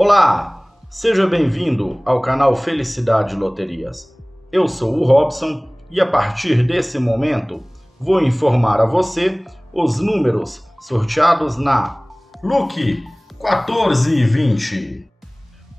Olá, seja bem-vindo ao canal Felicidade Loterias. Eu sou o Robson e a partir desse momento vou informar a você os números sorteados na Luke 14 e 20.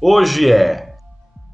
Hoje é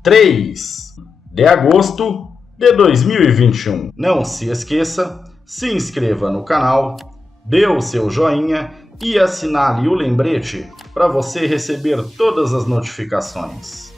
3 de agosto de 2021. Não se esqueça, se inscreva no canal, dê o seu joinha e assinale o lembrete para você receber todas as notificações.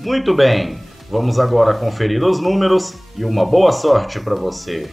Muito bem, vamos agora conferir os números e uma boa sorte para você.